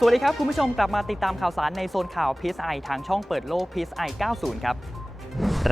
สวัสดีครับ คุณผู้ชมกลับมาติดตามข่าวสารในโซนข่าว PSI ทางช่องเปิดโลก PSI 90 ครับ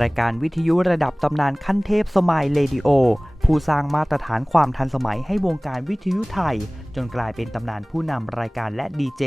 รายการวิทยุระดับตำนานขั้นเทพสมัยเรดิโอผู้สร้างมาตรฐานความทันสมัยให้วงการวิทยุไทย จนกลายเป็นตำนานผู้นำรายการและดีเจ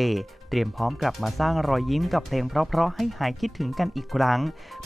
เตรียมพร้อมกลับมาสร้างรอยยิ้มกับเพลงเพราะๆให้หายคิดถึงกันอีกครั้ง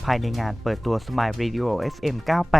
ภายในงานเปิดตัว Smile Radio FM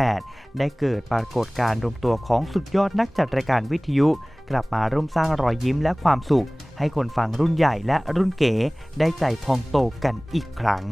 98 ได้เกิดปรากฏการณ์รวมตัวของสุดยอดนักจัดรายการวิทยุ กลับมาร่วมสร้างรอยยิ้มและความสุข ให้คนฟังรุ่นใหญ่และรุ่นเก๋ได้ใจพองโตกันอีกครั้ง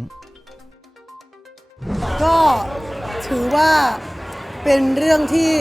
ก็ถือว่าเป็นเรื่องที่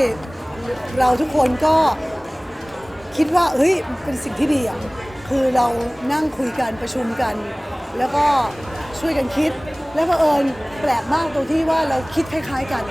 เราทุกคนก็คิดว่าเฮ้ยเป็นสิ่งที่ดีอะคือเรานั่งคุยกันประชุมกัน แล้วก็ช่วยกันคิด แล้วก็เอิญแปลกมากตรงที่ว่าเราคิดคล้าย ๆกัน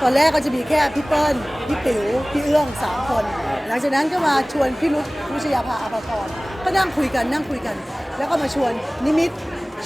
ตอนแรกก็จะมีแค่พี่เปิ้ลพี่ติ๋วพี่เอื้องสามคน หลังจากนั้นก็มาชวนพี่รุธรุชยาภาอาภากรก็นั่งคุยกันนั่งคุยกัน แล้วก็มาชวนนิมิต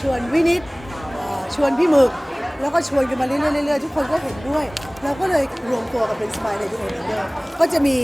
ชวนวินิตชวนพี่หมึก แล้วก็ชวนกันมาเรื่อยๆเรื่อยๆทุกคนก็เห็นด้วย เราก็เลยรวมตัวกันเป็นสม i l เรดิโอเหมือนเดก็จะมี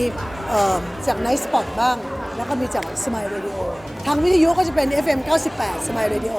จากไนท์สปอตบ้างแล้วก็มีจากสม i l เรดิโอทางวิทยุก็จะเป็น FM 98สม i l เรดิโอ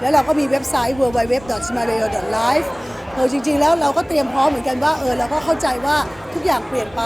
แล้วเราก็มีเว็บไซต์ www.smileradio.live เออจริงๆแล้วเราก็เตรียมพร้อมเหมือนกันว่าเออเราก็เข้าใจว่าทุกอย่างเปลี่ยนไป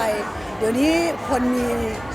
ดี๋ยวนี้คนมี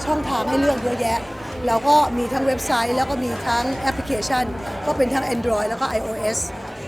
ช่องทางให้เลือกเยอะแยะเราก็มีทั้งเว็บไซต์ แล้วก็มีทั้งแอปพลิเคชัน ก็เป็นทั้ง Android แล้วก็ iOS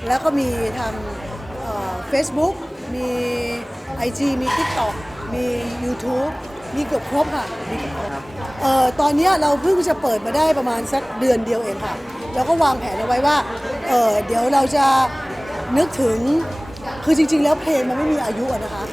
แล้วก็มีทางเฟซบุ๊กมี IG มี TikTok มี YouTube มีเกือบครบค่ะมีเกือบครบเอ่อตอนเนี้ยเราเพิ่งจะเปิดมาได้ประมาณสักเดือนเดียวเองค่ะ แล้วก็วางแผนเอาไว้ว่าเอ่อเดี๋ยวเราจะนึกถึงคือจริง ๆ แล้วเพลงมันไม่มีอายุอะนะคะ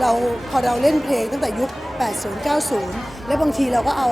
เราพอเราเล่นเพลงตั้งแต่ยุค 80 90 และบางทีเราก็เอา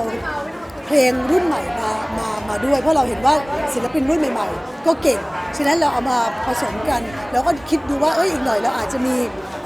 เพลงรุ่นใหม่มามามาด้วย เพราะเราเห็นว่าศิลปินรุ่นใหม่ๆ ก็เก่ง ฉะนั้นเราเอามาผสมกัน แล้วก็คิดดูว่าเอ้ยอีกหน่อยเราอาจจะมี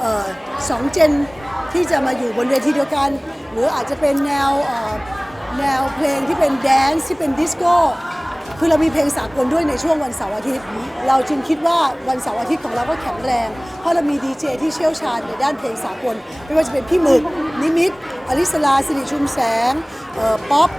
ออสองเจนที่จะมาอยู่บนเวทีเดียวกัน หรืออาจจะเป็นแนวแนวเพลงที่เป็นแดนซ์ที่เป็นดิสโก้ คือเรามีเพลงสากลด้วยในช่วงวันเสาร์อาทิตย์ เราจึงคิดว่าวันเสาร์อาทิตย์ของเราก็แข็งแรง เพราะเรามีดีเจที่เชี่ยวชาญในด้านเพลงสากล ไม่ว่าจะเป็นพี่หมึก นิมิตอลิสลาสิริชุมแสงป๊อป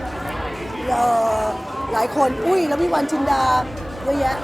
หลายคน อุ้ยแล้ววิวันจินดาเยอะแยะ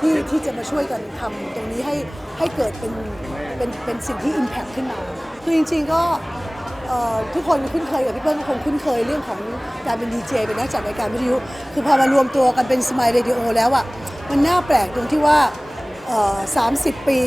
ที่ที่จะมาช่วยกันทำตรงนี้ให้ให้เกิดเป็นเป็นเป็นสิ่งที่ Impact ขึ้นมา คือจริงๆก็ ทุกคนคุ้นเคยกับพี่เปิ้ลก็คงคุ้นเคยเรื่องของการเป็นดีเจเป็นนักจัดรายการวิทยุ คือพอมารวมตัวกันเป็นสม i l เรดิโอแล้วอะมันน่าแปลกตรงที่ว่า 30 ปี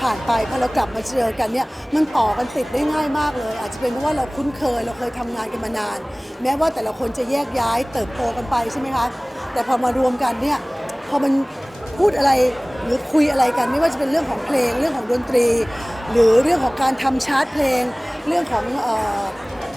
ผ่านไปพอเรากลับมาเจอกันเนี่ยมันต่อกันติดได้ง่ายมากเลย อาจจะเป็นเพราะว่าเราคุ้นเคยเราเคยทำงานกันมานาน แม้ว่าแต่ละคนจะแยกย้ายเติบโตกันไปใช่ไหมคะแต่พอมารวมกันเนี่ยพอมันพูดอะไรหรือคุยอะไรกัน ไม่ว่าจะเป็นเรื่องของเพลง เรื่องของดนตรี หรือเรื่องของการทำชาร์ตเพลง เรื่องของ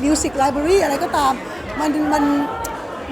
มิวสิกไลบรารีอะไรก็ตาม มันมัน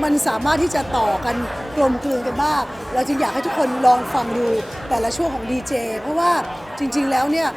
มันสามารถที่จะต่อกันกลมกลืนกันมาก เราจึงอยากให้ทุกคนลองฟังดูแต่ละช่วงของดีเจเพราะว่าจริง ๆ แล้วเนี่ย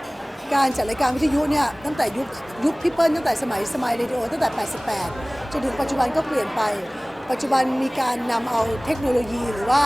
การจัดรายการวิทยุเนี่ยตั้งแต่ยุคยุคพี่เปิ้ลตั้งแต่สมัยสมัยเรดิโอตั้งแต่ 88 จนถึงปัจจุบันก็เปลี่ยนไป ปัจจุบันมีการนำเอาเทคโนโลยีหรือว่า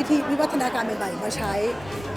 วิธีวิวัฒนาการใหม่ๆมาใช้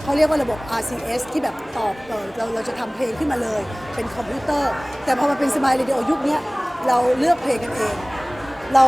เขาเรียกว่าระบบ RCS ที่แบบตอบเราเราจะทำเพลงขึ้นมาเลย เป็นคอมพิวเตอร์ แต่พอมาเป็นสม i l เรดิโอยุคนี้เราเลือกเพลงกันเอง เรา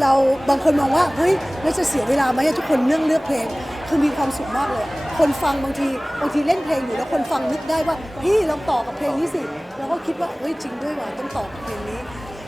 เราบางคนมองว่าเฮ้ยแล้วจะเสียเวลาไหมทุกคนเรื่องเลือกเพลงคือมีความสุขมากเลย คนฟังบางทีบางทีเล่นเพลงอยู่แล้วคนฟังนึกได้ว่าพี่ลองต่อกับเพลงนี้สิเราก็คิดว่าเฮ้ยจริงด้วยว่ะต้องต่อกับเพลงนี้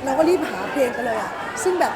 เราก็รีบหาเพลงกันเลยอะซึ่งแบบ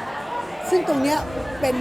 ซึ่งตรงเนี้ยเป็น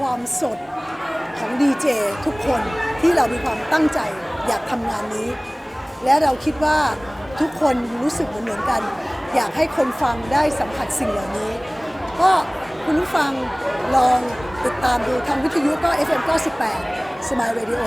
ความสดของดีเจทุกคนที่เรามีความตั้งใจอยากทำงานนี้ และเราคิดว่าทุกคนรู้สึกเหมือนเหมือนกัน อยากให้คนฟังได้สัมผัสสิ่งเหล่านี้ ก็คุณผู้ฟังลองติดตามดูทางวิทยุก็ FM 98 Smile Radio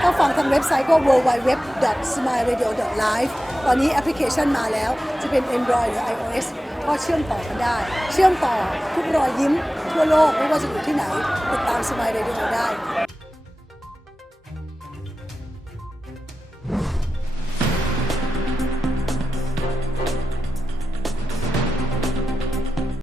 ถ้าฟังทางเว็บไซต์ก็ www.smileradio.live ตอนนี้แอปพลิเคชันมาแล้ว จะเป็น Android หรือ iOS ก็เชื่อมต่อกันได้ เชื่อมต่อทุกรอยยิ้ม ทั่วโลกไม่ว่าจะอยู่ที่ไหนติดตาม Smile Radio ได้